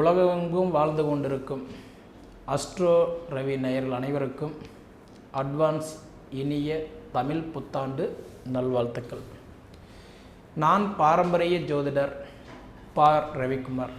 உலகெங்கும் வாழ்ந்து கொண்டிருக்கும் அஸ்ட்ரோ ரவி நேயர்கள் அனைவருக்கும் அட்வான்ஸ் இனிய தமிழ் புத்தாண்டு நல்வாழ்த்துக்கள். நான் பாரம்பரிய ஜோதிடர் பா. ரவிக்குமார்.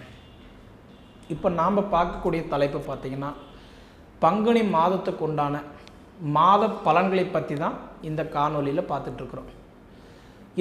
இப்போ நாம் பார்க்கக்கூடிய தலைப்பு பார்த்திங்கன்னா பங்குனி மாதத்துக்கு உண்டான மாத பலன்களை பற்றி தான் இந்த காணொலியில் பார்த்துட்ருக்குறோம்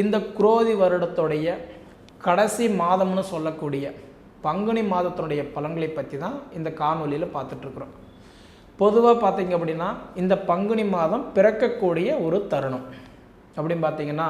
இந்த குரோதி வருடத்துடைய கடைசி மாதம்னு சொல்லக்கூடிய பங்குனி மாதத்தினுடைய பலன்களை பற்றி தான் இந்த காணொலியில் பார்த்துட்ருக்குறோம் பொதுவாக பார்த்தீங்க அப்படின்னா இந்த பங்குனி மாதம் பிறக்கக்கூடிய ஒரு தருணம். அப்படின்னு பார்த்தீங்கன்னா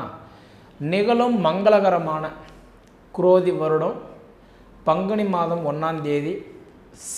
நிகழும் மங்களகரமான குரோதி வருடம் பங்குனி மாதம் ஒன்றாம் தேதி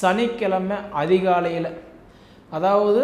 சனிக்கிழமை அதிகாலையில் அதாவது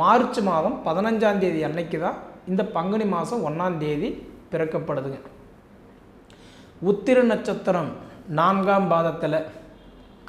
மார்ச் மாதம் பதினஞ்சாம் தேதி அன்னைக்கு தான் இந்த பங்குனி மாதம் ஒன்றாம் தேதி பிறக்கப்படுதுங்க. உத்திர நட்சத்திரம் நான்காம் பாதத்தில்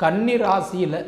கன்னி ராசியில்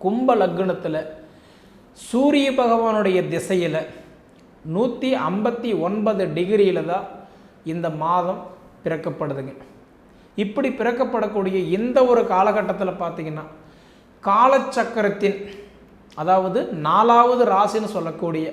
கும்ப லக்னத்தில் சூரிய பகவானுடைய திசையில் நூற்றி ஐம்பத்தி ஒன்பது டிகிரியில் தான் இந்த மாதம் பிறக்கப்படுதுங்க. இப்படி பிறக்கப்படக்கூடிய இந்த ஒரு காலகட்டத்தில் பார்த்தீங்கன்னா காலச்சக்கரத்தின் அதாவது நாலாவது ராசின்னு சொல்லக்கூடிய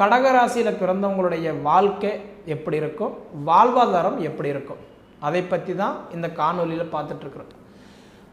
கடக ராசியில் பிறந்தவங்களுடைய வாழ்க்கை எப்படி இருக்கும்? வாழ்வாதாரம் எப்படி இருக்கும்? அதை பற்றி தான் இந்த காணொலியில் பார்த்துட்ருக்குறோம்.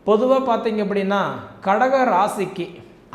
பொதுவாக பார்த்தீங்க அப்படின்னா கடக ராசிக்கு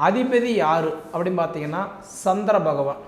அதிபதி யார் அப்படின்னு பார்த்தீங்கன்னா சந்திர பகவான்.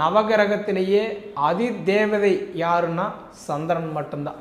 நவகிரகத்திலேயே அதி தேவதை யாருன்னா சந்திரன் மட்டும்தான்.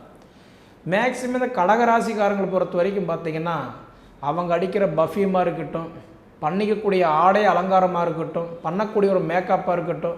மேக்சிமம் இந்த கடகராசிக்காரங்களை பொறுத்த வரைக்கும் பார்த்தீங்கன்னா அவங்க அடிக்கிற பஃபியமாக இருக்கட்டும் பண்ணிக்கக்கூடிய ஆடை அலங்காரமாக இருக்கட்டும் பண்ணக்கூடிய ஒரு மேக்கப்பாக இருக்கட்டும்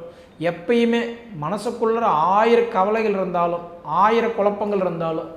எப்பயுமே மனசுக்குள்ள ஆயிரம் கவலைகள் இருந்தாலும் ஆயிரம் குழப்பங்கள் இருந்தாலும்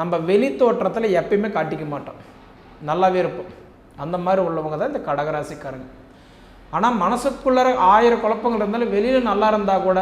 நம்ம வெளி தோற்றத்தில் எப்பயுமே காட்டிக்க மாட்டோம். நல்லாவே இருப்போம். அந்த மாதிரி உள்ளவங்க தான் இந்த கடகராசிக்காரங்க. ஆனால் மனசுக்குள்ளே ஆயிரம் குழப்பங்கள் இருந்தாலும் வெளியில் நல்லா இருந்தால் கூட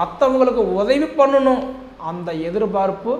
மற்றவங்களுக்கு உதவி பண்ணணும். அந்த எதிர்பார்ப்பு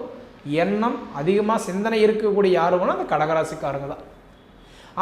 எண்ணம் அதிகமாக சிந்தனை இருக்கக்கூடிய யாருங்கன்னா அந்த கடகராசிக்காரங்க தான்.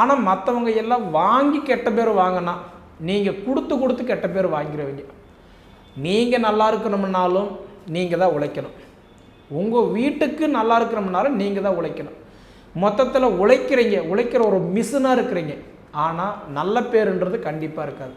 ஆனால் மற்றவங்க எல்லாம் வாங்கி கெட்ட பேர் வாங்கினா நீங்கள் கொடுத்து கொடுத்து கெட்ட பேர் வாங்கிடுவீங்க நீங்கள் நல்லா இருக்கணும்னாலும் நீங்கள் தான் உழைக்கணும். உங்கள் வீட்டுக்கு நல்லா இருக்கணும்னாலும் நீங்கள் தான் உழைக்கணும். மொத்தத்தில் உழைக்கிறீங்க உழைக்கிற ஒரு மிஷினாக இருக்கிறீங்க. ஆனால் நல்ல பேருன்றது கண்டிப்பாக இருக்காது.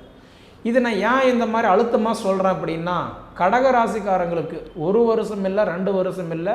இது நான் ஏன் இந்த மாதிரி அழுத்தமாக சொல்கிறேன் அப்படின்னா கடக ராசிக்காரங்களுக்கு ஒரு வருஷம் இல்லை ரெண்டு வருஷம் இல்லை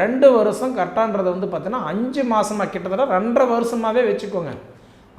ரெண்டு வருஷம் கரெக்டான்றது வந்து பார்த்தீங்கன்னா அஞ்சு மாதமாக கிட்டத்தட்ட ரெண்டரை வருஷமாகவே வச்சுக்கோங்க.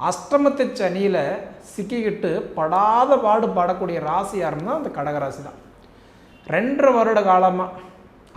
அஷ்டமத்து சனியில் சிக்கிக்கிட்டு படாத பாடு பாடக்கூடிய ராசி யாருன்னா அந்த கடகராசி தான். ரெண்டரை வருட காலமாக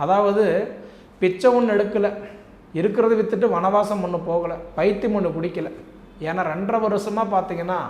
அதாவது பிச்சை ஒன்று எடுக்கலை இருக்கிறத விற்றுட்டு வனவாசம் ஒன்று போகலை பைத்தியம் ஒன்று குடிக்கலை. ஏன்னா ரெண்டரை வருஷமாக பார்த்தீங்கன்னா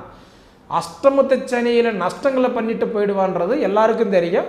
அஷ்டமத்து சனியில் நஷ்டங்களை பண்ணிட்டு போயிடுவான்றது எல்லாருக்கும் தெரியும்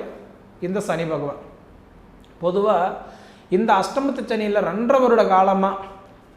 இந்த சனி பகவான். பொதுவாக இந்த அஷ்டமத்து சனியில் ரெண்டரை வருட காலமாக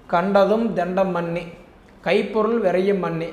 கண்டதும் தண்டம் பண்ணி கைப்பொருள் விரையும் பண்ணி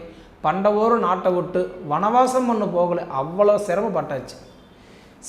பண்டவோரு நாட்டை விட்டு வனவாசம் பண்ணு போகலை. அவ்வளோ சிரமப்பட்டாச்சு.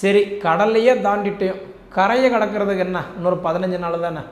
சரி கடல்லையே தாண்டிட்டையும் கரையை கடக்கிறதுக்கு என்ன? இன்னொரு பதினஞ்சு நாள் தானே.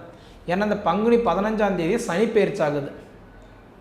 ஏன்னா இந்த பங்குனி பதினஞ்சாந்தேதி சனி பயிற்சி ஆகுது.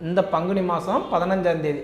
இந்த பங்குனி மாதம் பதினஞ்சாந்தேதி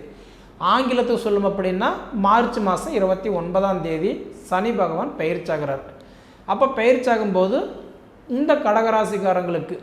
ஆங்கிலத்துக்கு சொல்லும் அப்படின்னா மார்ச் மாதம் இருபத்தி ஒன்பதாம் தேதி சனி பகவான் பயிற்சாகிறார் அப்போ பயிற்சாகும்போது இந்த கடகராசிக்காரங்களுக்கு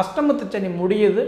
அஷ்டமத்து சனி முடியுது.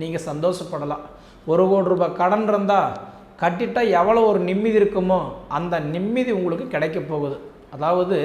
நீங்கள் சந்தோஷப்படலாம். ஒரு கோடி ரூபாய் கடன் இருந்தால் கட்டிட்டால் எவ்வளோ ஒரு நிம்மதி இருக்குமோ அந்த நிம்மதி உங்களுக்கு கிடைக்க போகுது. அதாவது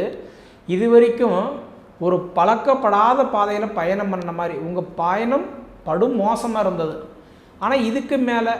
இது வரைக்கும் ஒரு பழக்கப்படாத பாதையில் பயணம் பண்ண மாதிரி உங்கள் பயணம் படும் மோசமாக இருந்தது. ஆனால் இதுக்கு மேலே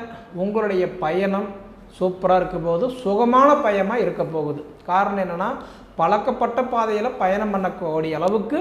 உங்களுடைய பயணம் சூப்பராக இருக்க போகுது சுகமான பயமாக இருக்க போகுது. காரணம் என்னென்னா பழக்கப்பட்ட பாதையில் பயணம் பண்ணக்கூடிய அளவுக்கு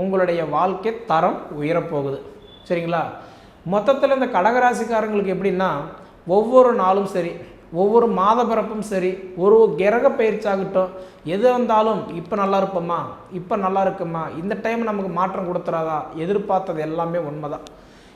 உங்களுடைய வாழ்க்கை தரம் உயரப்போகுது சரிங்களா? மொத்தத்தில் இந்த கடகராசிக்காரங்களுக்கு எப்படின்னா ஒவ்வொரு நாளும் சரி ஒவ்வொரு மாத பிறப்பும் சரி ஒரு கிரக பயிற்சியாகட்டும் எது வந்தாலும் இப்போ நல்லா இருப்போமா இப்போ நல்லா இருக்குமா இந்த டைம் நமக்கு மாற்றம் கொடுத்துறாதா எதிர்பார்த்தது எல்லாமே உண்மைதான்.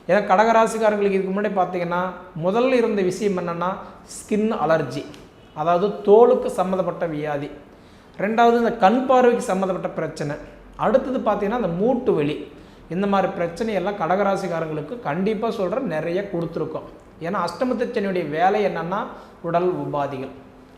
ஏன்னா கடகராசிக்காரங்களுக்கு இதுக்கு முன்னாடி பார்த்தீங்கன்னா முதல்ல இருந்த விஷயம் என்னென்னா ஸ்கின் அலர்ஜி அதாவது தோலுக்கு சம்மந்தப்பட்ட வியாதி. ரெண்டாவது இந்த கண் பார்வைக்கு சம்மந்தப்பட்ட பிரச்சனை. அடுத்தது பார்த்தீங்கன்னா இந்த மூட்டு வலி. இந்த மாதிரி பிரச்சனையெல்லாம் கடகராசிக்காரங்களுக்கு கண்டிப்பாக சொல்கிறேன் நிறைய கொடுத்துருக்கோம். ஏன்னா அஷ்டமத்தச்சனியுடைய வேலை என்னென்னா உடல் உபாதிகள்.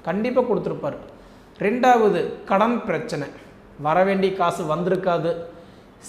கண்டிப்பாக கொடுத்துருப்பார். ரெண்டாவது கடன் பிரச்சனை. வர வேண்டிய காசு வந்திருக்காது.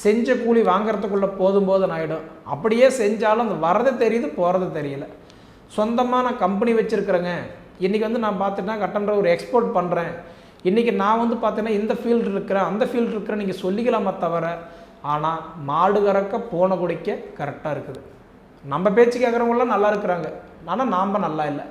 செஞ்ச கூலி வாங்குறதுக்குள்ளே போதும் போதும் ஆகிடும் அப்படியே செஞ்சாலும் அந்த வரது தெரியுது போகிறது தெரியல. சொந்தமாக நான் கம்பெனி வச்சுருக்கிறேங்க. இன்றைக்கி வந்து நான் பார்த்துட்டேன்னா கட்டன்ற ஒரு எக்ஸ்போர்ட் பண்ணுறேன் இன்றைக்கி நான் வந்து பார்த்தீங்கன்னா இந்த ஃபீல்டு இருக்கிறேன் அந்த ஃபீல்டு இருக்கிறேன் நீங்கள் சொல்லிக்கலாமா தவிர ஆனால் மாடு கறக்க போன குடிக்க கரெக்டாக இருக்குது. நம்ம பேச்சு கேட்குறவங்களாம் நல்லா இருக்கிறாங்க. ஆனால் நாம் நல்லா இல்லை.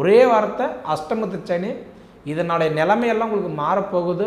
ஒரே வார்த்தை அஷ்டமத்து சனி இதனுடைய நிலைமையெல்லாம் உங்களுக்கு மாறப்போகுது.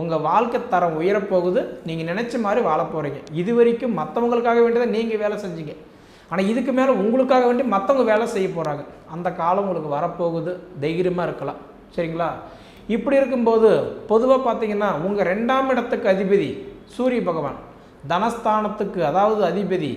உங்கள் வாழ்க்கை தரம் உயரப்போகுது. நீங்கள் நினச்ச மாதிரி வாழ போகிறீங்க இது வரைக்கும் மற்றவங்களுக்காக வேண்டியதை நீங்கள் வேலை செஞ்சீங்க. ஆனால் இதுக்கு மேலே உங்களுக்காக வேண்டி மற்றவங்க வேலை செய்ய போகிறாங்க அந்த காலம் உங்களுக்கு வரப்போகுது. தைரியமாக இருக்கலாம். சரிங்களா? இப்படி இருக்கும்போது பொதுவாக பார்த்தீங்கன்னா உங்கள் ரெண்டாம் இடத்துக்கு அதிபதி சூரிய பகவான். தனஸ்தானத்துக்கு அதாவது அதிபதி.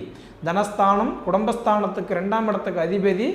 தனஸ்தானம் குடும்பஸ்தானத்துக்கு ரெண்டாம் இடத்துக்கு அதிபதி.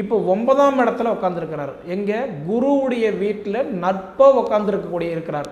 இப்போ ஒன்பதாம் இடத்துல உட்காந்துருக்கிறார் எங்கே? குருவுடைய வீட்டில் நட்பாக உட்காந்துருக்கக்கூடிய இருக்கிறார்.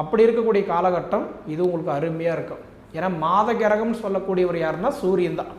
அப்படி இருக்கக்கூடிய காலகட்டம் இது உங்களுக்கு அருமையாக இருக்கும். ஏன்னா மாத கிரகம்னு சொல்லக்கூடியவர் யாருன்னா சூரியன் தான்.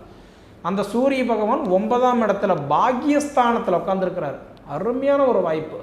அந்த சூரிய பகவான் ஒன்பதாம் இடத்துல பாக்கியஸ்தானத்தில் உட்காந்துருக்கிறார் அருமையான ஒரு வாய்ப்பு.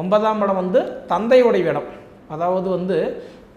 ஒன்பதாம் இடம் வந்து தந்தையுடைய இடம். அதாவது வந்து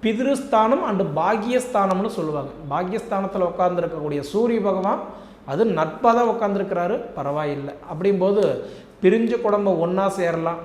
பிதிருஸ்தானம் அண்டு பாக்கியஸ்தானம்னு சொல்லுவாங்க. பாக்கியஸ்தானத்தில் உட்காந்துருக்கக்கூடிய சூரிய பகவான் அது நட்பாக தான் உட்காந்துருக்கிறாரு பரவாயில்லை. அப்படிங்கும்போது பிரிஞ்ச குடும்பம் ஒன்றா சேரலாம்.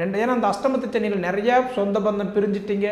ரெண்டு ஏன்னா அந்த அஷ்டமத்து சனியில் நிறையா சொந்த பந்தம் பிரிஞ்சிட்டிங்க.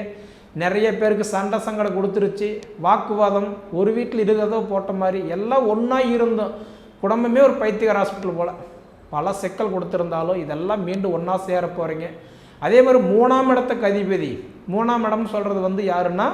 நிறைய பேருக்கு சண்டை சங்கடம் கொடுத்துருச்சு. வாக்குவாதம் ஒரு வீட்டில் இருக்கிறதோ போட்ட மாதிரி எல்லாம் ஒன்றா இருந்தோம் குடும்பமே ஒரு பைத்தியகார் ஹாஸ்பிட்டல் போல். பல சிக்கல் கொடுத்துருந்தாலும் இதெல்லாம் மீண்டும் ஒன்றா சேர போகிறீங்க அதே மாதிரி மூணாம் இடத்துக்கு அதிபதி மூணாம் இடம் சொல்கிறது வந்து யாருன்னா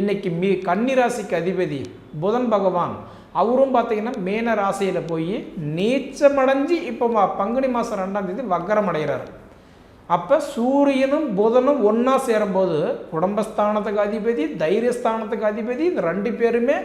இன்னைக்கு மீ கன்னிராசிக்கு அதிபதி புதன் பகவான். அவரும் பார்த்தீங்கன்னா மீன ராசியில் போய் நீச்சமடைஞ்சு இப்போ பங்குனி மாதம் ரெண்டாம் தேதி வக்கரம் அடைகிறார் அப்போ சூரியனும் புதனும் ஒன்றா சேரும்போது குடும்பஸ்தானத்துக்கு அதிபதி தைரியஸ்தானத்துக்கு அதிபதி இந்த ரெண்டு பேருமே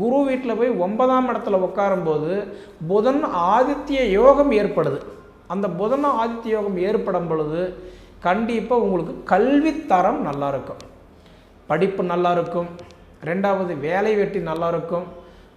குரு வீட்டில் போய் ஒன்பதாம் இடத்துல உட்காரும்போது புதன் ஆதித்ய யோகம் ஏற்படுது. அந்த புதன் ஆதித்ய யோகம் ஏற்படும் பொழுது கண்டிப்பாக உங்களுக்கு கல்வித்தரம் நல்லா இருக்கும் படிப்பு நல்லா இருக்கும் ரெண்டாவது வேலை வெட்டி நல்லா இருக்கும்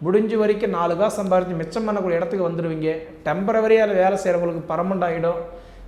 முடிஞ்ச வரைக்கும் நாலு காசு சம்பாரிச்சு மிச்சம் பண்ணக்கூடிய இடத்துக்கு வந்துடுவீங்க டெம்பரவரியாக வேலை செய்கிறவங்களுக்கு பர்மனண்ட் ஆகிடும்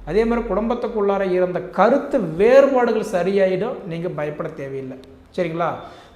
அதே மாதிரி குடும்பத்துக்குள்ளார இருந்த கருத்து வேறுபாடுகள் சரியாயிடும். நீங்கள் பயப்பட தேவையில்லை. சரிங்களா?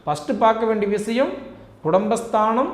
ஃபஸ்ட்டு பார்க்க வேண்டிய விஷயம் குடும்பஸ்தானம்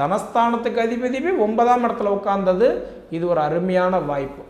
தனஸ்தானத்துக்கு அதிபதியுமே ஒன்பதாம் இடத்துல உட்காந்தது இது ஒரு அருமையான வாய்ப்பு.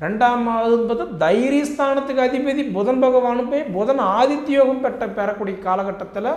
ரெண்டாம் என்பது தைரியஸ்தானத்துக்கு அதிபதி புதன் பகவானும் போய் புதன் ஆதித்யோகம் பெற்ற பெறக்கூடிய காலகட்டத்தில்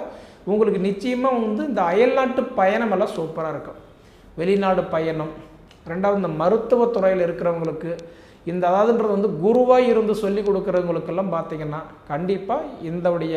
உங்களுக்கு நிச்சயமாக வந்து இந்த அயல்நாட்டு பயணம் எல்லாம் சூப்பராக இருக்கும். வெளிநாடு பயணம் ரெண்டாவது இந்த மருத்துவத்துறையில் இருக்கிறவங்களுக்கு இந்த அதாவதுன்றது வந்து குருவாக இருந்து சொல்லி கொடுக்குறவங்களுக்கெல்லாம் பார்த்தீங்கன்னா கண்டிப்பாக இந்தவுடைய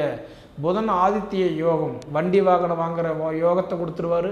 புதன் ஆதித்ய யோகம் வண்டி வாகனம் வாங்குற யோகத்தை கொடுத்துருவாரு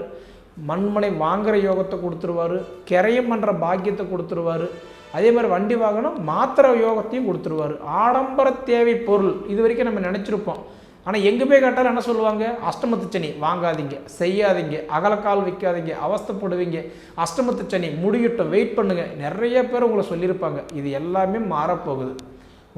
மண்மனை வாங்குகிற யோகத்தை கொடுத்துருவாரு கிரயம் பண்ணுற பாக்கியத்தை கொடுத்துருவாரு அதே மாதிரி வண்டி வாகனம் மாத்திரை யோகத்தையும் கொடுத்துருவாரு. ஆடம்பர தேவை பொருள். இது வரைக்கும் நம்ம நினச்சிருப்போம். ஆனால் எங்கே போய் கேட்டாலும் என்ன சொல்லுவாங்க? அஷ்டமத்து சனி. வாங்காதீங்க. செய்யாதீங்க. அகலக்கால் வைக்காதீங்க. அவஸ்தைப்படுவீங்க. அஷ்டமத்து சனி. முடியட்டும். வெயிட் பண்ணுங்க. நிறைய பேர் உங்களை சொல்லியிருப்பாங்க. இது எல்லாமே மாறப்போகுது.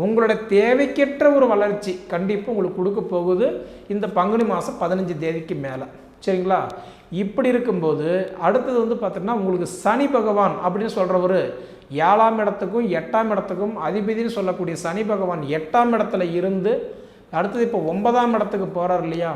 உங்களோட தேவைக்கேற்ற ஒரு வளர்ச்சி கண்டிப்பாக உங்களுக்கு கொடுக்க போகுது. இந்த பங்குனி மாதம் பதினஞ்சு தேதிக்கு மேலே. சரிங்களா? இப்படி இருக்கும்போது அடுத்தது வந்து பார்த்திங்கன்னா உங்களுக்கு சனி பகவான் அப்படின்னு சொல்கிறவர் ஏழாம் இடத்துக்கும் எட்டாம் இடத்துக்கும் அதிபதினு சொல்லக்கூடிய சனி பகவான் எட்டாம் இடத்துல இருந்து அடுத்தது இப்போ ஒன்பதாம் இடத்துக்கு போகிறார் இல்லையா?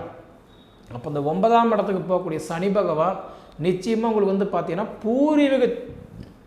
அப்போ இந்த ஒன்பதாம் இடத்துக்கு போகக்கூடிய சனி பகவான் நிச்சயமாக உங்களுக்கு வந்து பார்த்தீங்கன்னா பூர்வீக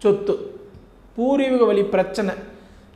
சொத்து பூர்வீக வழி பிரச்சனை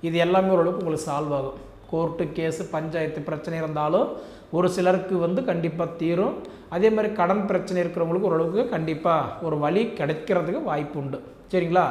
இது எல்லாமே ஓரளவுக்கு உங்களுக்கு சால்வ் ஆகும். கோர்ட்டு கேஸு பஞ்சாயத்து பிரச்சனை இருந்தாலும் ஒரு சிலருக்கு வந்து கண்டிப்பாக தீரும். அதே மாதிரி கடன் பிரச்சனை இருக்கிறவங்களுக்கு ஓரளவுக்கு கண்டிப்பாக ஒரு வழி கிடைக்கிறதுக்கு வாய்ப்பு உண்டு. சரிங்களா?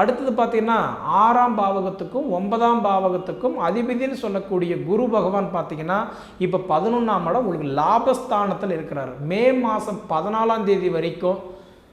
அடுத்தது பார்த்தீங்கன்னா ஆறாம் பாவகத்துக்கும் ஒன்பதாம் பாவகத்துக்கும் அதிபதினு சொல்லக்கூடிய குரு பகவான் பார்த்தீங்கன்னா இப்போ பதினொன்றாம் இடம் உங்களுக்கு லாபஸ்தானத்தில் இருக்கிறார். மே மாதம் பதினாலாம் தேதி வரைக்கும்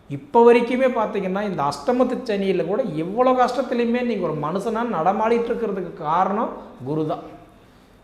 இப்போ வரைக்குமே பார்த்தீங்கன்னா இந்த அஷ்டமத்து சனியில் கூட எவ்வளோ கஷ்டத்துலையுமே நீங்கள் ஒரு மனுஷனாக நடமாடிட்டு இருக்கிறதுக்கு காரணம் குரு தான்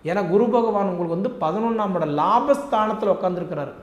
ஏன்னா குரு பகவான் உங்களுக்கு வந்து பதினொன்றாம் இடம் லாபஸ்தானத்தில் உட்காந்துருக்கிறாரு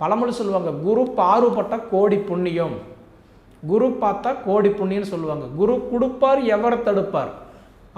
பழமொழி சொல்லுவாங்க குரு பாறுபட்ட கோடி புண்ணியம். குரு பார்த்தா கோடி புண்ணியம்னு சொல்லுவாங்க. குரு கொடுப்பார் எவரை தடுப்பார்?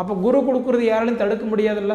அப்போ குரு கொடுக்குறது யாராலையும் தடுக்க முடியாதுல்ல?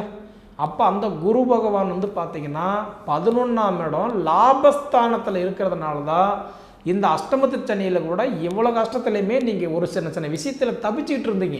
அப்போ அந்த குரு பகவான் வந்து பார்த்தீங்கன்னா பதினொன்றாம் இடம் லாபஸ்தானத்தில் இருக்கிறதுனால தான் இந்த அஷ்டமத்து சனியில் கூட இவ்வளோ கஷ்டத்துலையுமே நீங்கள் ஒரு சின்ன சின்ன விஷயத்தில் தப்பிச்சுக்கிட்டு இருந்தீங்க.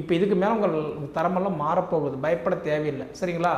இப்போ இதுக்கு மேலே உங்கள் தரமெல்லாம் மாறப்போகுது. பயப்பட தேவையில்லை. சரிங்களா?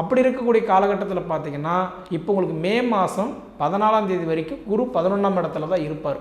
அப்படி இருக்கக்கூடிய காலகட்டத்தில் பார்த்தீங்கன்னா இப்போ உங்களுக்கு மே மாதம் பதினாலாம் தேதி வரைக்கும் குரு பதினொன்றாம் இடத்துல தான் இருப்பார்.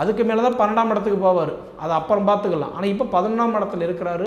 அதுக்கு மேலே தான் பன்னெண்டாம் இடத்துக்கு போவார். அதை அப்புறம் பார்த்துக்கலாம். ஆனால் இப்போ பதினொன்றாம் இடத்துல இருக்கிறாரு.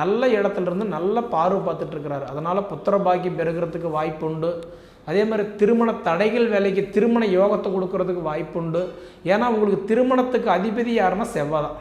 நல்ல இடத்துல இருந்து நல்ல பார்வை பார்த்துட்டு இருக்கிறாரு. அதனால் புத்திர பாக்கியம் பெறுகிறதுக்கு வாய்ப்பு உண்டு. அதே மாதிரி திருமண தடைகள் வேலைக்கு திருமண யோகத்தை கொடுக்கறதுக்கு வாய்ப்பு உண்டு. ஏன்னா உங்களுக்கு திருமணத்துக்கு அதிபதி யாருன்னா செவ்வாய் தான்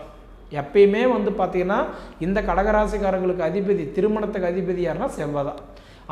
எப்பயுமே வந்து பார்த்தீங்கன்னா இந்த கடகராசிக்காரர்களுக்கு அதிபதி திருமணத்துக்கு அதிபதி யாருன்னா செவ்வாய் தான்.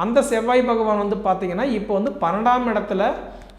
அந்த செவ்வாய் பகவான் வந்து பார்த்தீங்கன்னா இப்போ வந்து பன்னெண்டாம் இடத்துல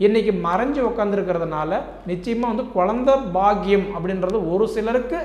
இன்றைக்கி மறைஞ்சு உட்காந்துருக்கிறதுனால நிச்சயமாக வந்து குழந்த பாக்கியம் அப்படின்றது ஒரு சிலருக்கு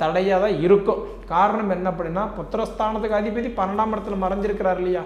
தடையாக தான் இருக்கும். காரணம் என்ன அப்படின்னா புத்திரஸ்தானத்துக்கு அதிபதி பன்னெண்டாம் இடத்துல மறைஞ்சிருக்கிறார் இல்லையா?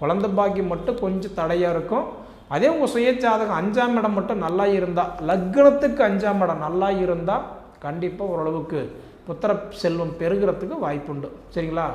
குழந்த பாக்கியம் மட்டும் கொஞ்சம் தடையாக இருக்கும். அதே உங்கள் சுயஜாதகம் அஞ்சாம் இடம் மட்டும் நல்லா இருந்தால் லக்னத்துக்கு அஞ்சாம் இடம் நல்லா இருந்தால் கண்டிப்பாக ஓரளவுக்கு புத்திர செல்வம் பெருகிறதுக்கு வாய்ப்புண்டு. சரிங்களா?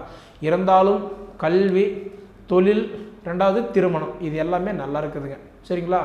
இருந்தாலும் கல்வி தொழில் ரெண்டாவது திருமணம். இது எல்லாமே நல்லா இருக்குதுங்க. சரிங்களா?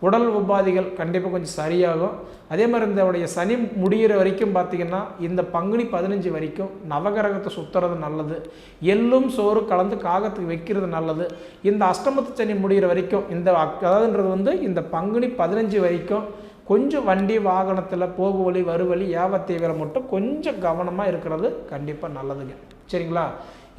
உடல் உபாதிகள் கண்டிப்பாக கொஞ்சம் சரியாகும். அதே மாதிரி இந்த சனி முடிகிற வரைக்கும் பார்த்தீங்கன்னா இந்த பங்குனி பதினஞ்சு வரைக்கும் நவகிரகத்தை சுற்றுறது நல்லது. எள்ளும் சோறு கலந்து காகத்துக்கு வைக்கிறது நல்லது. இந்த அஷ்டமத்து சனி முடிகிற வரைக்கும் இந்த அதாவதுன்றது வந்து இந்த பங்குனி பதினஞ்சு வரைக்கும் கொஞ்சம் வண்டி வாகனத்தில் போகு வழி வருவழி ஏவத்தேவையில் மட்டும் கொஞ்சம் கவனமாக இருக்கிறது கண்டிப்பாக நல்லதுங்க. சரிங்களா?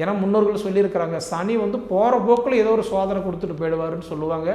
ஏன்னா முன்னோர்கள் சொல்லியிருக்கிறாங்க சனி வந்து போகிற போக்கில் ஏதோ ஒரு சோதனை கொடுத்துட்டு போயிடுவாருன்னு சொல்லுவாங்க.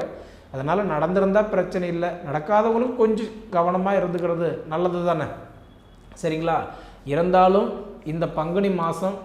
அதனால் நடந்திருந்தால் பிரச்சனை இல்லை. நடக்காதவங்களுக்கு கொஞ்சம் கவனமாக இருந்துக்கிறது நல்லது தானே சரிங்களா? இருந்தாலும் இந்த பங்குனி மாதம்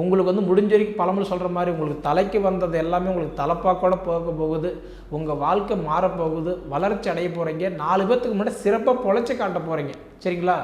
உங்களுக்கு வந்து முடிஞ்ச வரைக்கும் பழமொழி சொல்கிற மாதிரி உங்களுக்கு தலைக்கு வந்தது எல்லாமே உங்களுக்கு தலைப்பாக கூட போக போகுது. உங்கள் வாழ்க்கை மாறப்போகுது வளர்ச்சி அடைய போகிறீங்க நாலு பேர்த்துக்கு முன்னாடி சிறப்பாக பொழைச்சி காட்ட போகிறீங்க சரிங்களா?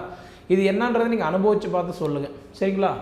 இது என்னன்றதை நீங்கள் அனுபவித்து பார்த்து சொல்லுங்கள் சரிங்களா?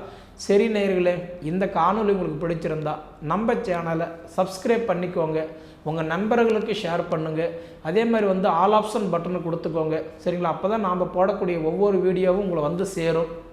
சரி நேர்களே இந்த காணொளி உங்களுக்கு பிடிச்சிருந்தா நம்ம சேனலை சப்ஸ்கிரைப் பண்ணிக்கோங்க. உங்கள் நண்பர்களுக்கு ஷேர் பண்ணுங்கள் அதே மாதிரி வந்து ஆல் ஆப்ஷன் பட்டனை கொடுத்துக்கோங்க. சரிங்களா? அப்போ தான் நாம் போடக்கூடிய ஒவ்வொரு வீடியோவும் உங்களை வந்து சேரும்.